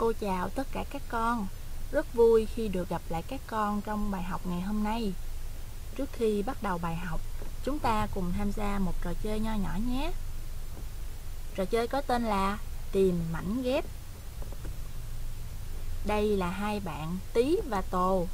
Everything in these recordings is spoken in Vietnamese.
Cô chào tất cả các con. Rất vui khi được gặp lại các con trong bài học ngày hôm nay. Trước khi bắt đầu bài học, chúng ta cùng tham gia một trò chơi nho nhỏ nhé. Trò chơi có tên là Tìm mảnh ghép. Đây là hai bạn Tí và Tồ.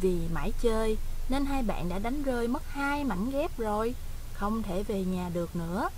Vì mãi chơi nên hai bạn đã đánh rơi mất hai mảnh ghép rồi, không thể về nhà được nữa.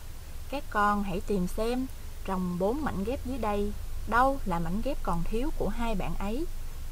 Các con hãy tìm xem trong bốn mảnh ghép dưới đây đâu là mảnh ghép còn thiếu của hai bạn ấy.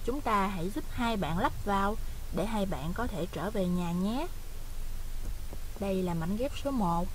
Chúng ta hãy giúp hai bạn lắp vào để hai bạn có thể trở về nhà nhé. Đây là mảnh ghép số 1,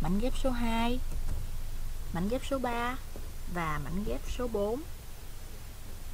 mảnh ghép số 2, mảnh ghép số 3 và mảnh ghép số 4.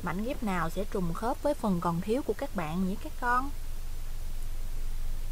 Mảnh ghép nào sẽ trùng khớp với phần còn thiếu của các bạn nhỉ các con?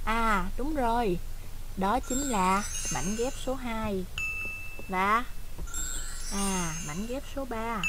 À, đúng rồi. Đó chính là mảnh ghép số 2. Và à, mảnh ghép số 3.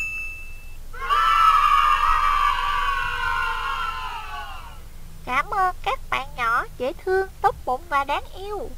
Cảm ơn các bạn nhỏ dễ thương, tốt bụng và đáng yêu.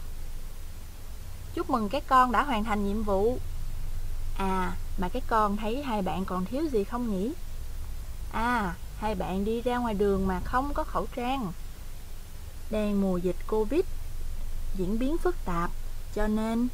Chúc mừng các con đã hoàn thành nhiệm vụ. À, mà các con thấy hai bạn còn thiếu gì không nhỉ? À, hai bạn đi ra ngoài đường mà không có khẩu trang. Đang mùa dịch Covid diễn biến phức tạp, cho nên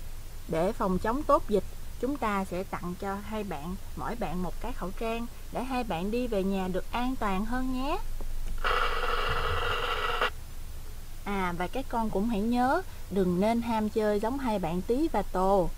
để phòng chống tốt dịch, chúng ta sẽ tặng cho hai bạn mỗi bạn một cái khẩu trang để hai bạn đi về nhà được an toàn hơn nhé. À và các con cũng hãy nhớ đừng nên ham chơi giống hai bạn tí và tồ.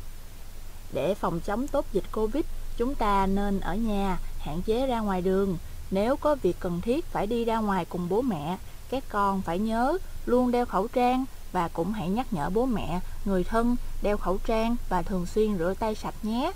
Để phòng chống tốt dịch Covid, chúng ta nên ở nhà, hạn chế ra ngoài đường. Nếu có việc cần thiết phải đi ra ngoài cùng bố mẹ, các con phải nhớ luôn đeo khẩu trang và cũng hãy nhắc nhở bố mẹ, người thân đeo khẩu trang và thường xuyên rửa tay sạch nhé.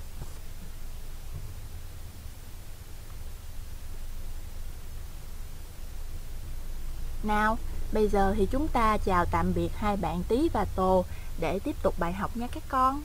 Nào, bây giờ thì chúng ta chào tạm biệt hai bạn Tí và Tô để tiếp tục bài học nha các con.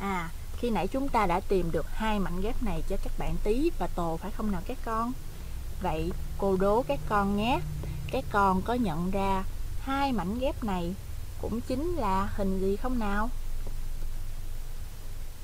À, khi nãy chúng ta đã tìm được hai mảnh ghép này cho các bạn Tí và Tô phải không nào các con? Vậy cô đố các con nhé, cái con có nhận ra hai mảnh ghép này cũng chính là hình gì không nào?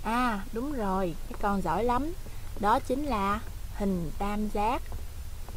À, đúng rồi, cái con giỏi lắm. Đó chính là hình tam giác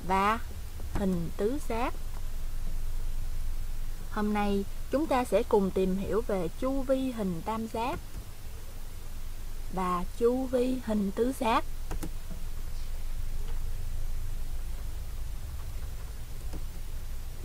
và hình tứ giác. Hôm nay chúng ta sẽ cùng tìm hiểu về chu vi hình tam giác và chu vi hình tứ giác.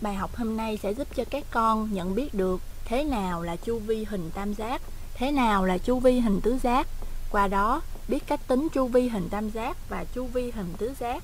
Bài học hôm nay sẽ giúp cho các con nhận biết được thế nào là chu vi hình tam giác, thế nào là chu vi hình tứ giác. Qua đó, biết cách tính chu vi hình tam giác và chu vi hình tứ giác.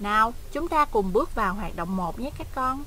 Nào, chúng ta cùng bước vào hoạt động 1 nhé các con.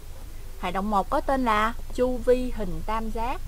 Hoạt động 1 có tên là chu vi hình tam giác.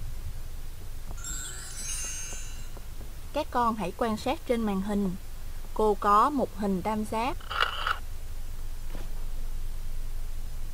Các con hãy quan sát trên màn hình. Cô có một hình tam giác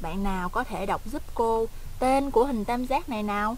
Bạn nào có thể đọc giúp cô tên của hình tam giác này nào?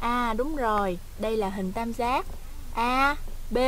À đúng rồi, đây là hình tam giác A, B,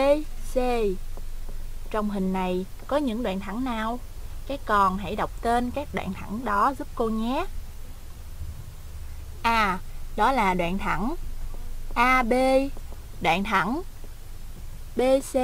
C. Trong hình này có những đoạn thẳng nào? Các con hãy đọc tên các đoạn thẳng đó giúp cô nhé. A, đó là đoạn thẳng AB, đoạn thẳng BC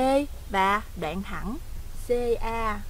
và đoạn thẳng CA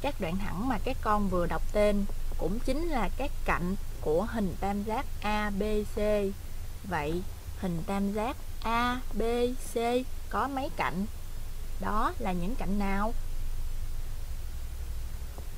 các đoạn thẳng mà các con vừa đọc tên cũng chính là các cạnh của hình tam giác ABC. Vậy hình tam giác ABC có mấy cạnh? Đó là những cạnh nào?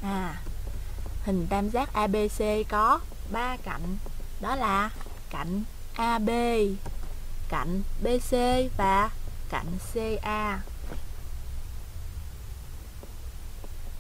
À, hình tam giác ABC có 3 cạnh, đó là cạnh AB, cạnh BC và cạnh CA.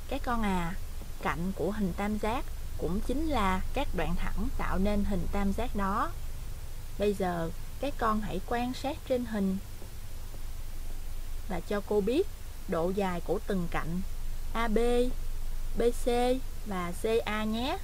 Các con à, cạnh của hình tam giác cũng chính là các đoạn thẳng tạo nên hình tam giác đó. Bây giờ, các con hãy quan sát trên hình. Và cho cô biết độ dài của từng cạnh. AB, BC và CA nhé.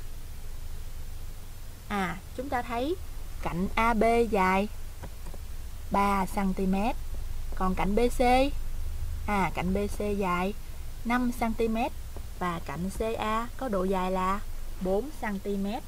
À, chúng ta thấy cạnh AB dài 3 cm, còn cạnh BC à cạnh BC dài 5 cm và cạnh CA có độ dài là 4cm.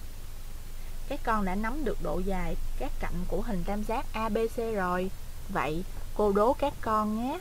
Các con đã nắm được độ dài các cạnh của hình tam giác ABC rồi. Vậy cô đố các con nhé.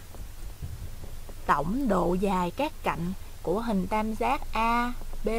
Tổng độ dài các cạnh của hình tam giác A, B,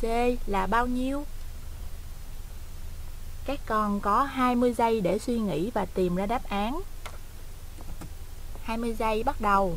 C là bao nhiêu? Các con có 20 giây để suy nghĩ và tìm ra đáp án. 20 giây bắt đầu.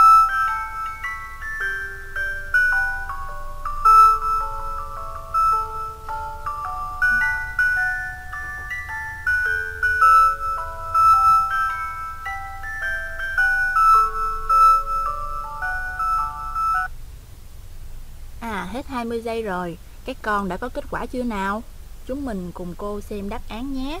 20 giây rồi. Các con đã có kết quả chưa nào? Chúng mình cùng cô xem đáp án nhé.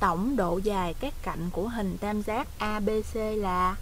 Tổng độ dài các cạnh của hình tam giác ABC là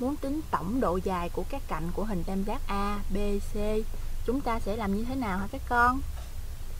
Muốn tính tổng độ dài của các cạnh của hình tam giác ABC Chúng ta sẽ làm như thế nào hả các con?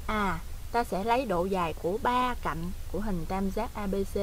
À, ta sẽ lấy độ dài của ba cạnh của hình tam giác ABC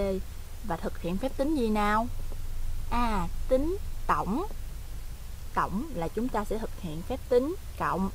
Và thực hiện phép tính gì nào? À, tính tổng Tổng là chúng ta sẽ thực hiện phép tính cộng.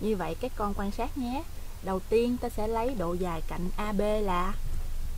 Như vậy các con quan sát nhé. Đầu tiên ta sẽ lấy độ dài cạnh AB là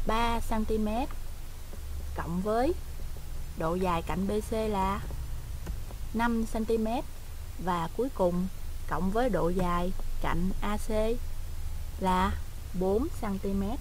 3cm Cộng với độ dài cạnh BC là 5cm Và cuối cùng cộng với độ dài cạnh AC là 4cm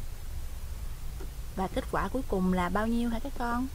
Và kết quả cuối cùng là bao nhiêu hả các con?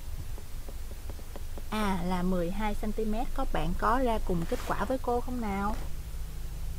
À là 12cm Có bạn có ra cùng kết quả với cô không nào?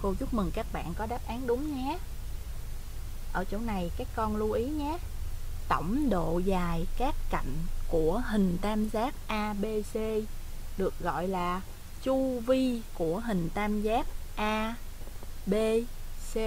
Cô chúc mừng các bạn có đáp án đúng nhé Ở chỗ này các con lưu ý nhé Tổng độ dài các cạnh của hình tam giác ABC được gọi là chu vi của hình tam giác A, B, C.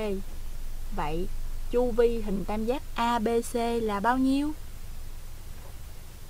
Vậy chu vi hình tam giác ABC là bao nhiêu?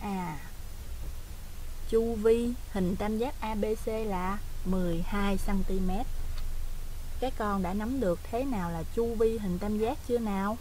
À, chu vi hình tam giác ABC là 12 cm. Các con đã nắm được thế nào là chu vi hình tam giác chưa nào?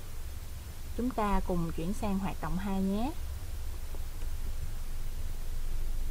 Chúng ta cùng chuyển sang hoạt động 2 nhé.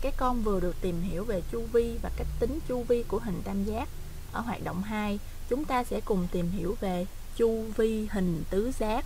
Các con vừa được tìm hiểu về chu vi và cách tính chu vi của hình tam giác. Ở hoạt động 2, chúng ta sẽ cùng tìm hiểu về chu vi hình tứ giác.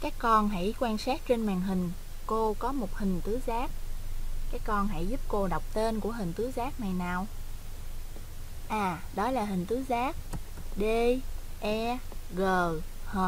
Các con hãy quan sát trên màn hình, cô có một hình tứ giác. Các con hãy giúp cô đọc tên của hình tứ giác này nào. À, đó là hình tứ giác D, E, G, H.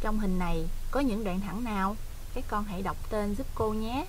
Trong hình này có những đoạn thẳng nào? Các con hãy đọc tên giúp cô nhé.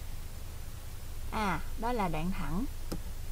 À, đó là đoạn thẳng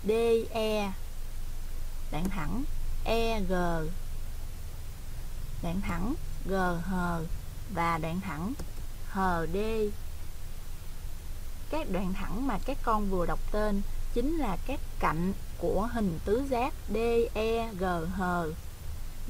d e đoạn thẳng e g đoạn thẳng g h và đoạn thẳng hờ đê Các đoạn thẳng mà các con vừa đọc tên chính là các cạnh của hình tứ giác DEGH.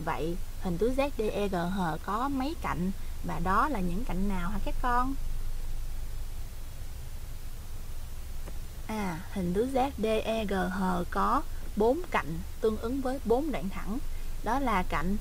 Vậy hình tứ giác DEGH có mấy cạnh và đó là những cạnh nào hả các con? À, hình tứ giác DEGH có 4 cạnh tương ứng với 4 đoạn thẳng. Đó là cạnh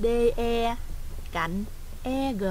DE, cạnh EG,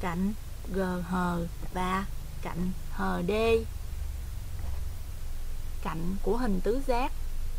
cạnh GH và cạnh HD. Cạnh của hình tứ giác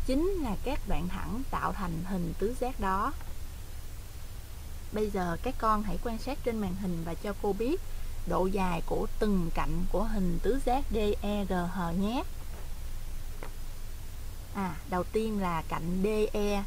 chính là các đoạn thẳng tạo thành hình tứ giác đó. Bây giờ các con hãy quan sát trên màn hình và cho cô biết độ dài của từng cạnh của hình tứ giác DEGH nhé. À, đầu tiên là cạnh DE.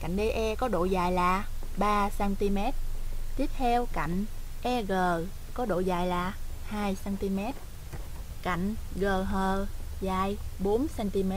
Cạnh DE có độ dài là 3 cm. Tiếp theo cạnh EG có độ dài là 2 cm. Cạnh GH dài 4 cm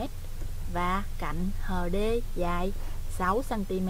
và cạnh HD dài 6 cm.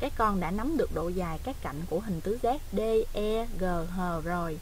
Các con đã nắm được độ dài các cạnh của hình tứ giác DEGH rồi.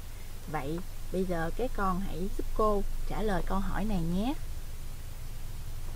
Vậy bây giờ các con hãy giúp cô trả lời câu hỏi này nhé.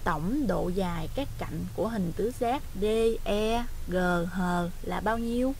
Tổng độ dài các cạnh của hình tứ giác DEGH là bao nhiêu?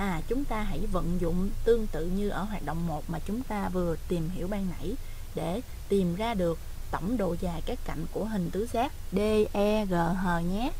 À, chúng ta hãy vận dụng tương tự như ở hoạt động 1 mà chúng ta vừa tìm hiểu ban nãy để tìm ra được tổng độ dài các cạnh của hình tứ giác DEGH nhé.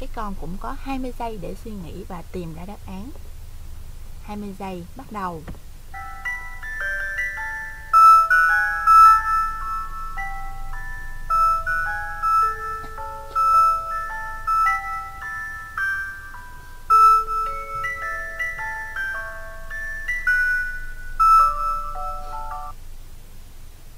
Các con cũng có 20 giây để suy nghĩ và tìm ra đáp án. 20 giây bắt đầu.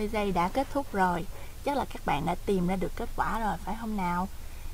20 giây đã kết thúc rồi. Chắc là các bạn đã tìm ra được kết quả rồi phải không nào?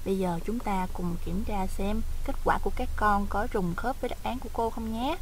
Bây giờ chúng ta cùng kiểm tra xem kết quả của các con có trùng khớp với đáp án của cô không nhé.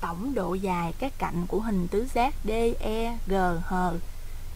Tổng độ dài các cạnh của hình tứ giác DEGH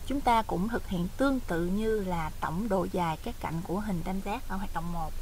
Chúng ta cũng thực hiện tương tự như là tổng độ dài các cạnh của hình tam giác ở hoạt động 1.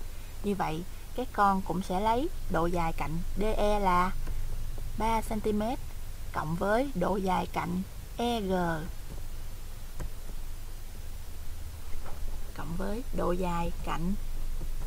Như vậy, các con cũng sẽ lấy độ dài cạnh DE là 3 cm cộng với độ dài cạnh EG cộng với độ dài cạnh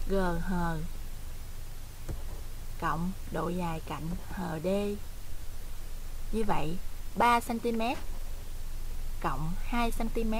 GH cộng độ dài cạnh HD. Như vậy, 3 cm cộng 2 cm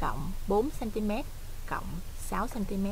cộng 4 cm cộng 6 cm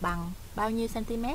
bằng bao nhiêu cm?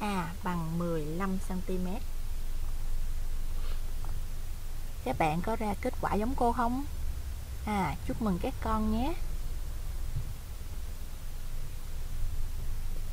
À, bằng 15 cm. Các bạn có ra kết quả giống cô không? À, chúc mừng các con nhé.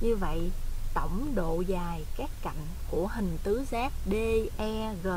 Như vậy, tổng độ dài các cạnh của hình tứ giác DEGH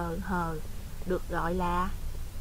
được gọi là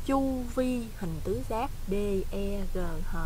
chu vi hình tứ giác DEGH.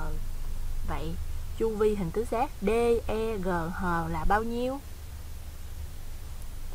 Vậy, chu vi hình tứ giác DEGH là bao nhiêu?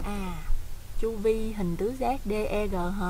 À, chu vi hình tứ giác DEGH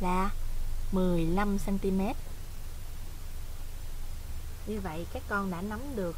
là 15 cm. Như vậy các con đã nắm được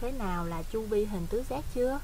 thế nào là chu vi hình tứ giác chưa?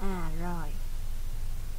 À rồi.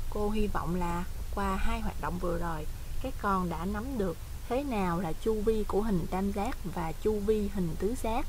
Cô hy vọng là qua hai hoạt động vừa rồi, các con đã nắm được thế nào là chu vi của hình tam giác và chu vi hình tứ giác.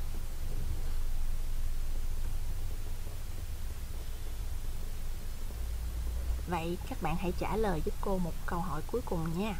Vậy các bạn hãy trả lời giúp cô một câu hỏi cuối cùng nha.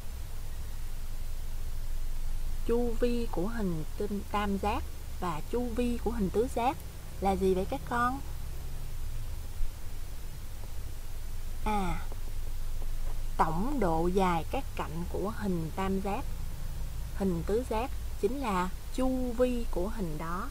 Chu vi của hình tinh tam giác và chu vi của hình tứ giác là gì vậy các con? À, tổng độ dài các cạnh của hình tam giác, hình tứ giác chính là chu vi của hình đó.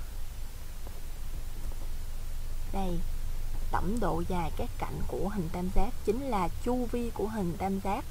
Đây, tổng độ dài các cạnh của hình tam giác chính là chu vi của hình tam giác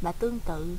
và tương tự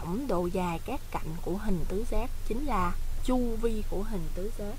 tổng độ dài các cạnh của hình tứ giác chính là chu vi của hình tứ giác.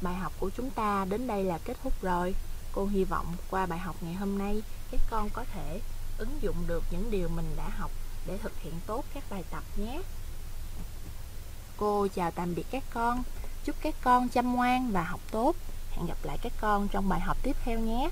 Bài học của chúng ta đến đây là kết thúc rồi. Cô hy vọng qua bài học ngày hôm nay, các con có thể ứng dụng được những điều mình đã học để thực hiện tốt các bài tập nhé. Cô chào tạm biệt các con. Chúc các con chăm ngoan và học tốt. Hẹn gặp lại các con trong bài học tiếp theo nhé.